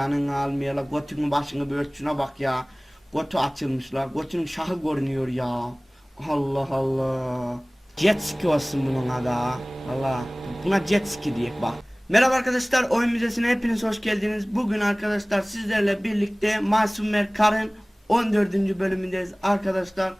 Yanını almayala götünün başını bir ölçüne bak ya. Götü açılmışlar. Götünün şahı görünüyor ya. Allah Allah. Jet ski olsun bunun adı. Allah. Buna jet ski diye bak. Merhaba arkadaşlar. Oyun Müzesi'ne hepiniz hoş geldiniz. Bugün arkadaşlar sizlerle birlikte Masum Merkar'ın 14. bölümündeyiz arkadaşlar.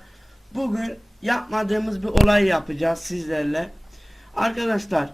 Bugün yapmadığımız bir olay yapacağız sizlerle. Arkadaşlar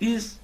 biz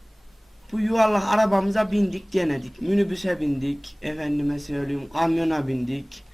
bu yuvarlak arabamıza bindik denedik. Minibüse bindik. Efendime söyleyeyim kamyona bindik.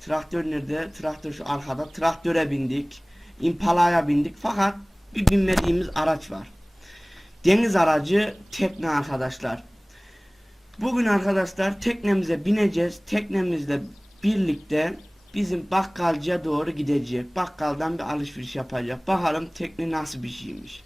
Traktör nerede? Traktör şu arkada. Traktöre bindik. Impala'ya bindik. Fakat bir binmediğimiz araç var. Deniz aracı tekne arkadaşlar. Bugün arkadaşlar teknemize bineceğiz. Teknemizle birlikte bizim bakkalcıya doğru gidecek. Bakkaldan bir alışveriş yapacak. Bakalım tekne nasıl bir şeymiş.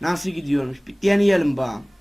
Nasıl gidiyormuş. Bir deneyelim bakalım.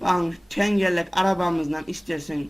Bak tengellek arabamızla istersen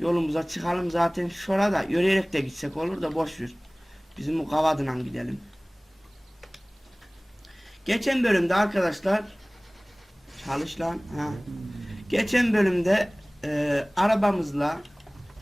yolumuza çıkalım zaten şurada yürüyerek de gitsek olur da boş ver. Bizim bu kavadına gidelim. Geçen bölümde arkadaşlar çalış lan ha. Geçen bölümde e, arabamızla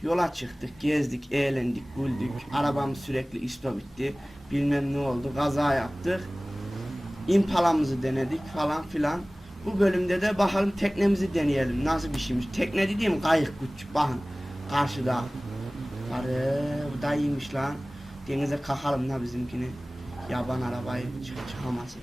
yola çıktık, gezdik, eğlendik, güldük. Arabamız sürekli istop bitti. Bilmem ne oldu, kaza yaptık. İmpalamızı denedik falan filan. Bu bölümde de bakalım teknemizi deneyelim. Nasıl bir şeymiş. Tekne dediğim kayık küçük. Bakın karşıda. Arı bu da iyiymiş lan. Denize kakalım da bizimkini. Yaban arabayı çık çıkamasın.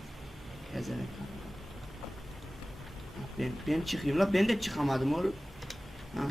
Gezerek. Ben, ben çıkayım la ben de çıkamadım oğlum. Ha.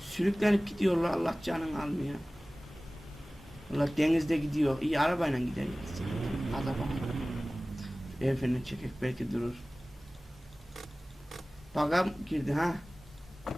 Sürüklenip gidiyorlar Allah canını almıyor. Allah denizde gidiyor. İyi arabayla gidelim. Hadi bakalım. El çekek belki durur. Bagam girdi ha.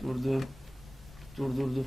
Durdu. Durdurduk.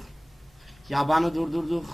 Yabanı durdurduk.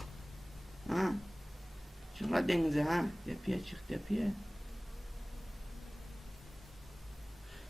Ha. Çıkma denize ha. Tepeye çık tepeye.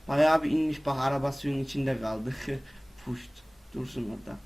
Bayağı bir inmiş bak araba suyun içinde kaldı. Puşt. Dursun orada.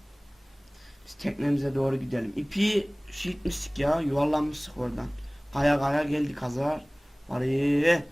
Biz teknemize doğru gidelim. İpi şiitmiştik ya. Yuvarlanmıştık oradan. Kaya kaya geldi kazar. Bari.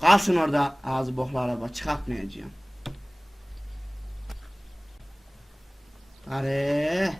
Kalsın orada ağzı boklu araba. Çıkartmayacağım. Are.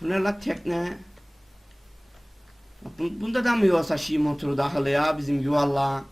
Bu ne la tekne? Bun- Bunda da mı yoksa şey motoru dahil ya bizim yuvarlağa?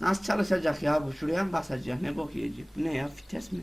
Nasıl çalışacak ya bu? Şuraya mı basacak? Ne bok? Bu ne ya? Vites mi?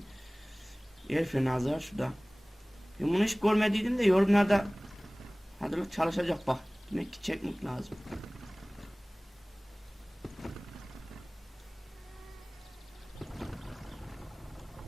El freni azar şurada. Ben bunu hiç görmediydim de yorumlarda Hadi çalışacak bak. Demek ki çekmek lazım.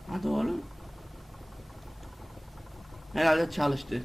Hadi oğlum. Herhalde çalıştı.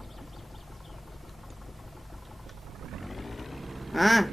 Ha?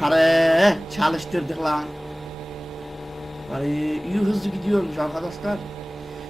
Hare çalıştırdık lan. Ay, iyi hızlı gidiyormuş arkadaşlar.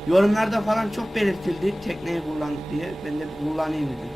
Yorumlarda falan çok belirtildi tekneyi kullandık diye. Ben de kullanayım dedim.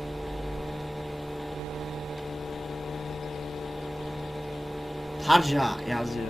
Tarca yazıyor.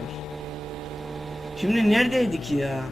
Şimdi neredeydik ya?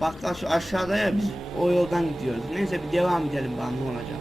Bakkal şu aşağıda ya biz o yoldan gidiyoruz. Neyse bir devam edelim bakalım ne olacak.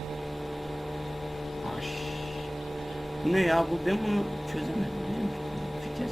Aş. Ne ya bu ben bunu çözemedim. Vites?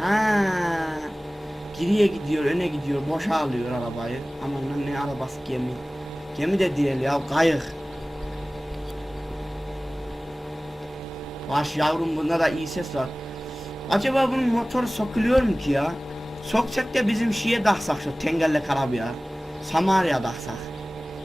Ha. Geriye gidiyor, öne gidiyor, boşa alıyor arabayı. Aman lan ne arabası gemi. Gemi de değil ya, kayık. Baş yavrum bunda da iyi ses var. Acaba bunun motoru sokuluyor mu ki ya? Soksak da bizim şeye dahsak şu tengelle karabıya. Samarya dahsak.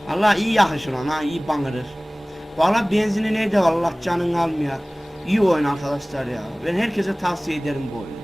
Allah iyi yakışır ona, iyi bangırır. Valla benzini neydi Allah canını almıyor. İyi oyun arkadaşlar ya. Ben herkese tavsiye ederim bu oyunu.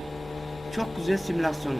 Çok güzel simülasyon.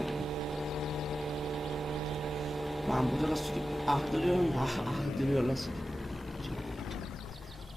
Lan burada da sütük ahdırıyor mu? Ah ahdırıyor sütük.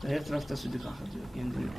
Her tarafta sütük ahdırıyor kendini.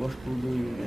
Boş bulduğu yerde.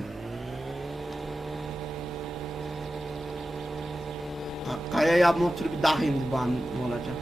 Kayaya motoru bir daha indi bana ne olacak?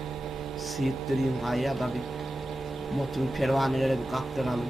Sıyıttırayım kayaya da bir motorun pervanelere bir kaptıralım.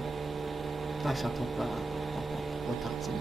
Taşa toprağa. O taksın.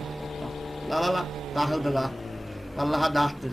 La la la dağıldı la. Vallahi dağıttık.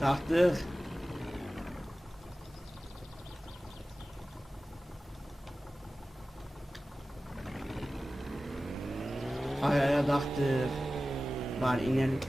Dağıttık. Taktık. Bari inelim.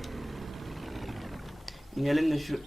İnelim de şu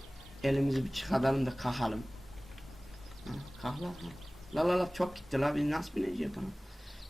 elimizi bir çıkartalım da kalkalım. Ha, Kalk lan. La la la çok gitti la biz nasıl bineceğiz bana?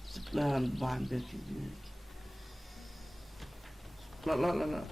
Zıplayalım bari belki binerik. La la la la.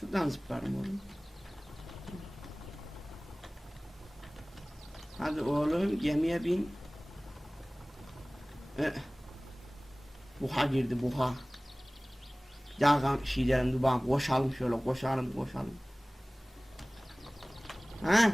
Şuradan zıplarım oğlum. Hadi oğlum gemiye bin. Eh. Buha girdi buha. Ya kan şey derim dur bak koşalım şöyle koşalım koşalım. Ha?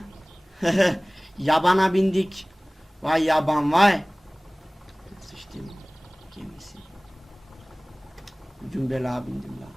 Yabana bindik. Vay yaban vay. Sıçtım gemisi. Ucun bela bindim la.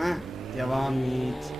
Ha? Devam et.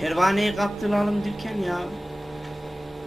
Pervaneyi kaptıralım derken ya.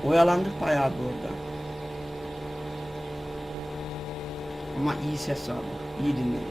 Oyalandık bayağı bir orada. Ama iyi ses aldı. İyi dinleyin.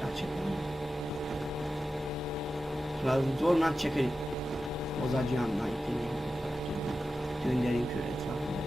Gerçekten. Lazım zorla çekelim. Bozacı yandan ipini göndereyim şöyle etrafına.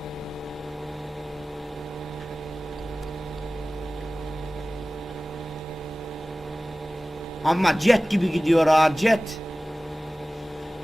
Ama jet gibi gidiyor ha jet.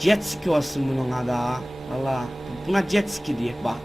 Jet ski olsun bunun adı ha. Valla buna jet ski diye bak.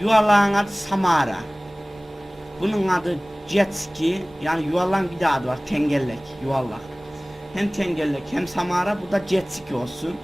Yuvarlağın adı Samara. Bunun adı jet ski yani yuvarlağın bir de adı var tengellek yuvarlak. Hem tengellek hem Samara bu da jet ski olsun.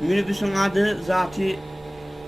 Minibüsün adı zati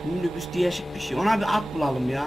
minibüs değişik bir şey. Ona bir at bulalım ya.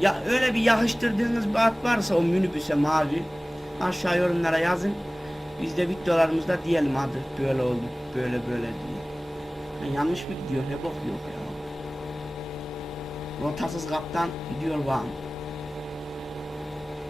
Ya öyle bir yakıştırdığınız bir at varsa o minibüse mavi aşağı yorumlara yazın. Biz de videolarımızda diyelim adı böyle oldu böyle böyle diye. Ya yanlış mı gidiyor ne bok yok ya. Rotasız kaptan gidiyor bana.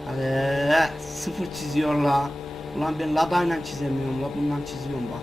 Hadi sıfır çiziyor la. Ulan ben ladayla çizemiyorum la bundan çiziyorum bak.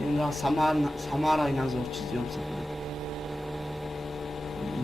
Ben daha Samara, Samara'yla zor çiziyorum sıfırı.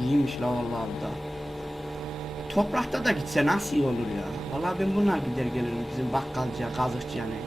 İyiymiş la vallahi bu da. Toprakta da gitse nasıl iyi olur ya. Vallahi ben buna gider gelirim bizim bakkalcıya, kazıkçıya ne.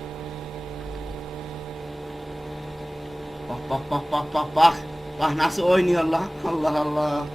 Bak bak bak bak bak bak. Bak nasıl oynuyor lan. Allah Allah.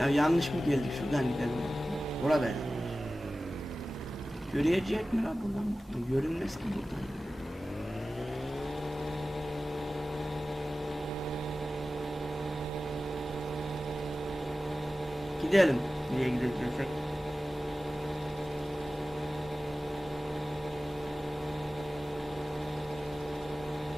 Ya yanlış mı geldik şuradan gidelim. Orada ya. Görüyecek mi lan buradan? Görünmez ki buradan. Gidelim. Nereye gideceksek.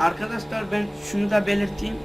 Arkadaşlar ben şunu da belirteyim.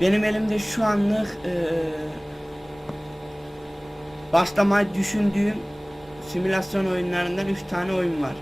Benim elimde şu anlık eee başlamayı düşündüğüm simülasyon oyunlarından 3 tane oyun var.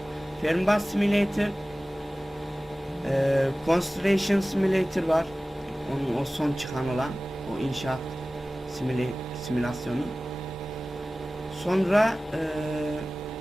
Fernbus Simulator, eee Construction Simulator var. Onun o son çıkan olan o inşaat simüle, simülasyonu. Sonra eee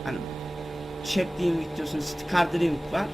hani çektiğim videosunu Car Driving var.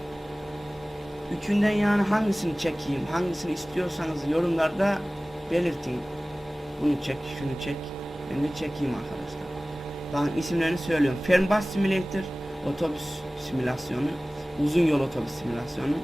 Üçünden yani hangisini çekeyim, hangisini istiyorsanız yorumlarda belirtin. Bunu çek, şunu çek. Ben de çekeyim arkadaşlar. Ben isimlerini söylüyorum. Fernbus Simulator, otobüs simülasyonu, uzun yol otobüs simülasyonu.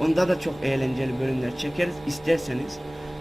Onda da çok eğlenceli bölümler çekeriz isterseniz.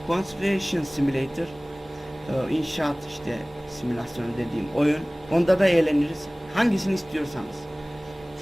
Construction Simulator, e, inşaat işte simülasyonu dediğim oyun. Onda da eğleniriz. Hangisini istiyorsanız.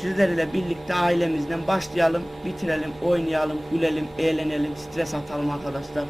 Sizlerle birlikte ailemizden başlayalım, bitirelim, oynayalım, gülelim, eğlenelim, stres atalım arkadaşlar.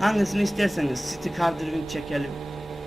Hangisini isterseniz City Car Driving çekelim.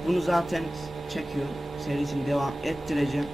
Bunu zaten çekiyorum. Serisini devam ettireceğim.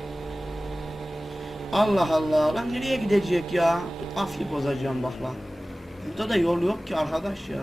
Allah Allah lan nereye gidecek ya? Afyı bozacağım bak lan. Burada da yol yok ki arkadaş ya.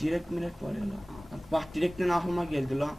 Direkt mirek var ya lan. Bak direkten aklıma geldi lan.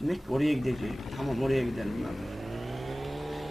Demek oraya gidecek. Tamam oraya gidelim lan.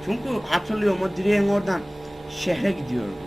Çünkü hatırlıyorum o direğin oradan şehre gidiyorduk.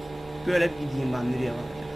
Böyle gideyim ben nereye varacak.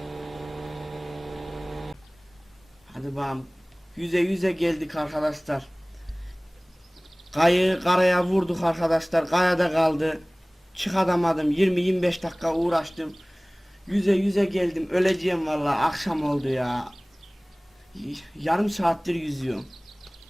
Hadi bakalım. Yüze yüze geldik arkadaşlar. Kayı karaya vurduk arkadaşlar. Kayada kaldı. Çıkadamadım. 20-25 dakika uğraştım. Yüze yüze geldim. Öleceğim vallahi. Akşam oldu ya. Yarım saattir yüzüyorum.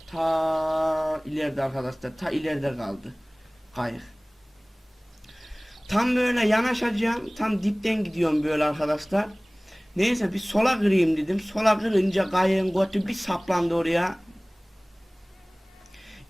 Ta ileride arkadaşlar. Ta ileride kaldı. Kayık. Tam böyle yanaşacağım. Tam dipten gidiyorum böyle arkadaşlar. Neyse bir sola kırayım dedim. Sola kırınca kayığın götü bir saplandı oraya.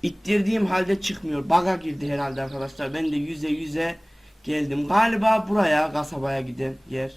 İttirdiğim halde çıkmıyor. Baga girdi herhalde arkadaşlar. Ben de yüze yüze geldim. Galiba buraya kasabaya giden yer.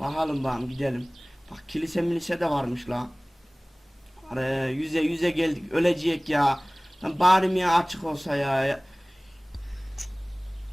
Bakalım bakalım gidelim. Bak kilise milise de varmış la. Araya yüze yüze geldik. Ölecek ya. Lan bari mi açık olsa ya.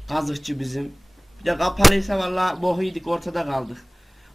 Kazıkçı bizim. Bir de kapalıysa valla boh yedik ortada kaldık.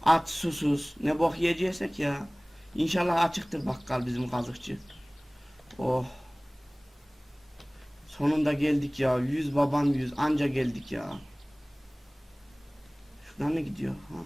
Aç susuz. Ne bok yiyeceksek ya. İnşallah açıktır bakkal bizim kazıkçı. Oh. Sonunda geldik ya. Yüz baban yüz. Anca geldik ya. Şuradan ne gidiyor? Ha.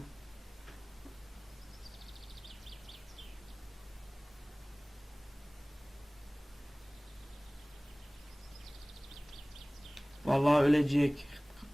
Vallahi ölecek.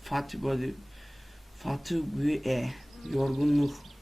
Fatih. Fatih Güe. Yorgunluk.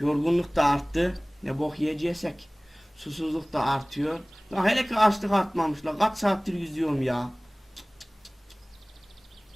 Yorgunluk da arttı. Ne bok yiyeceksek. Susuzluk da artıyor. Ya hele ki açlık artmamış la. Kaç saattir yüzüyorum ya.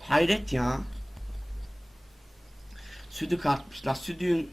Hayret ya. Südük artmış la. Südüğün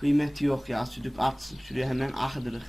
kıymeti yok ya. Südük artsın. Şuraya hemen akıdırık.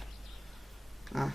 Ha.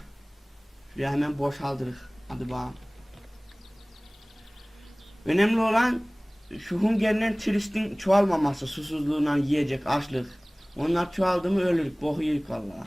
Şuraya hemen boşaldırık. Hadi bakalım. Önemli olan şu Hunger'den turistin çoğalmaması, susuzluğundan yiyecek, açlık. Onlar çoğaldı mı ölürük, boku yedik valla.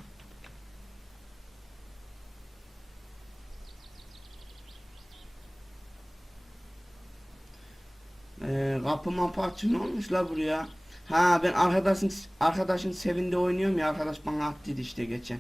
Ee, kapı mapı açın ne olmuş la buraya? Ha ben arkadaşın arkadaşın sevinde oynuyorum ya arkadaş bana attıydı işte geçen.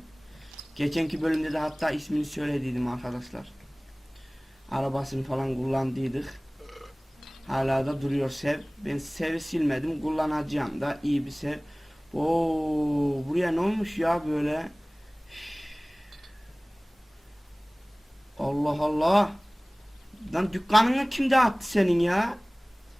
Geçenki bölümde de hatta ismini söylediydim arkadaşlar. Arabasını falan kullandıydık. Hala da duruyor sev. Ben sevi silmedim. Kullanacağım da iyi bir sev. Oo, buraya ne olmuş ya böyle? Allah Allah. Lan dükkanını kim dağıttı senin ya?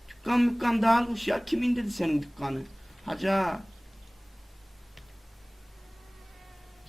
Dükkan mükkan dağılmış ya. Kim indirdi senin dükkanı? Haca.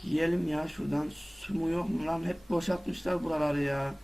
Yiyelim ya şuradan. Su mu yok mu lan? Hep boşaltmışlar buraları ya.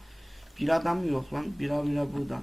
Bir adam yok lan. Bira bira burada.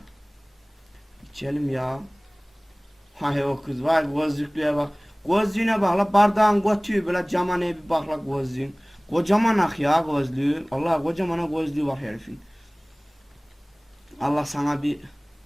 İçelim ya. Hay o kız vay gözlüklüye bak. Gözlüğüne bak la bardağın götüğü böyle camana bir bak la gözlüğün. Kocaman ak ya gözlüğü. Allah kocaman gözlüğü var herifin. Allah sana bir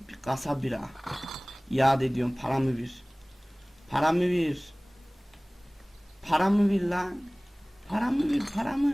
bir kasa bira. İade ediyorum paramı bir. Paramı bir. Paramı bir lan. Paramı bir paramı.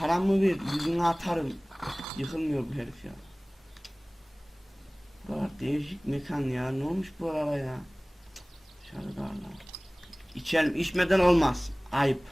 Paramı bir yüzüne atarım. Yıkılmıyor bu herif ya. Buralar değişik mekan ya. Ne olmuş buralara ya? Şarıdarlar. İçelim. içmeden olmaz. Ayıp.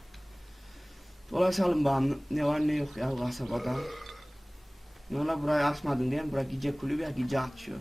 Dolaşalım bakalım. Ne var ne yok ya kasabada. Ne ola burayı açmadın değil mi? Bura gece kulübü ya gece açıyor.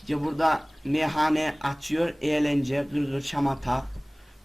Gece burada meyhane açıyor. Eğlence, gırgır, şamata,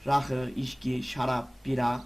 rakı, içki, şarap, bira.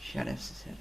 Şerefsiz herif.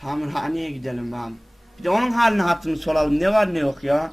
Tamirhaneye gidelim bakalım. Bir de onun halini hatırını soralım. Ne var ne yok ya.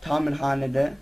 Tamirhanede.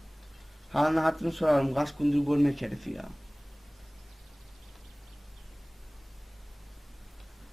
Halini hatırını soralım. Kaç gündür görmek herifi ya.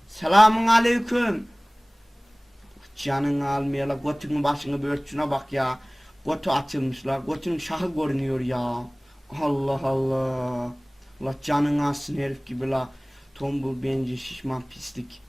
Selamun aleyküm. Canını almaya la götünün başını börtüne bak ya. Götü açılmış la. Götünün şahı görünüyor ya. Allah Allah. La canını alsın herif gibi la. Tombul benci şişman pislik.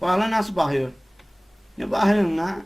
Bana nasıl bakıyor? Ne bakıyorsun lan?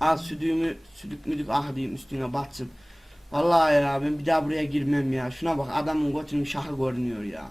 Al südüğümü, südük müdük ah diyeyim üstüne batsın. Vallahi ya ben bir daha buraya girmem ya. Şuna bak adamın götünün şahı görünüyor ya.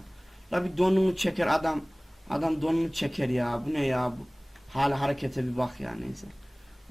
La bir donunu çeker adam. Adam donunu çeker ya. Bu ne ya bu? Hala harekete bir bak ya neyse.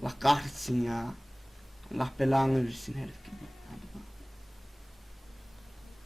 Allah kahretsin ya. Allah belanı versin herif gibi.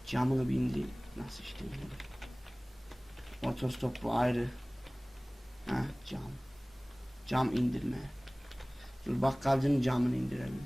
Bak. Camını bindi. Nasıl işte Otostop bu ayrı. Ha cam. Cam indirme. Dur bakkalcının camını indirelim.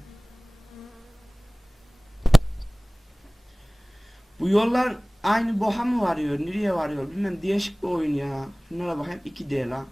Bu yollar aynı boha mı varıyor? Nereye varıyor? Bilmem değişik bir oyun ya. Şunlara bakayım 2D lan.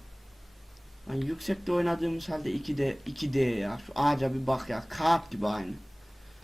Lan yüksekte oynadığımız halde 2D 2D ya. Şu ağaca bir bak ya. Kağıt gibi aynı.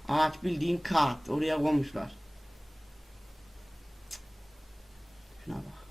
Ağaç bildiğin kağıt. Oraya koymuşlar. Cık. Şuna bak.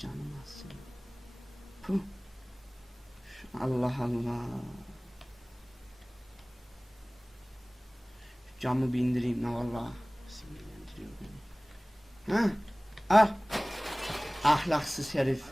Canım alsın. Puh. Allah Allah. Şu camı bir indireyim ne valla. Sinirlendiriyor beni. Ha? Al. Ahlaksız herif.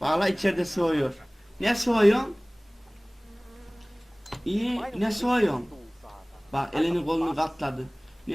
Valla içeride soğuyor. Ne soğuyorsun? İyi ne soğuyorsun? Bak elini kolunu katladı.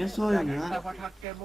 Soğuyorsun ya?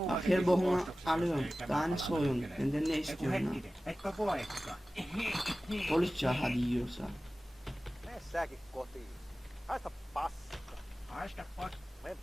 Bak her boğunu alıyorum. Daha ne soğuyorsun? Benden ne istiyorsun lan? Polis çağır hadi yiyorsa.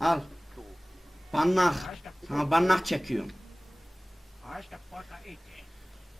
Al. Bannak. Sana bannak çekiyorum.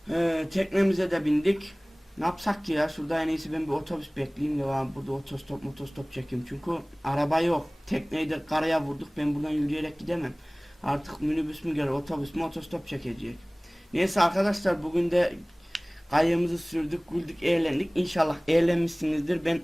Ee, teknemize de bindik. Ne yapsak ki ya? Şurada en iyisi ben bir otobüs bekleyeyim de ben burada otostop motostop çekeyim. Çünkü araba yok. Tekneyi de karaya vurduk. Ben buradan yürüyerek gidemem. Artık minibüs mü gelir, otobüs mü otostop çekecek. Neyse arkadaşlar bugün de kayığımızı sürdük, güldük, eğlendik. İnşallah eğlenmişsinizdir. Ben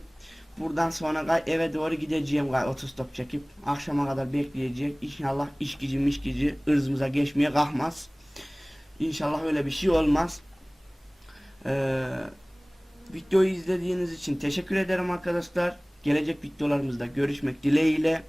buradan sonra eve doğru gideceğim gay otostop çekip. Akşama kadar bekleyecek. İnşallah iş gücü miş gücü ırzımıza geçmeye kalkmaz. İnşallah öyle bir şey olmaz. Ee, videoyu izlediğiniz için teşekkür ederim arkadaşlar. Gelecek videolarımızda görüşmek dileğiyle.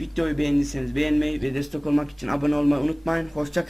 Videoyu beğendiyseniz beğenmeyi ve destek olmak için abone olmayı unutmayın. Hoşça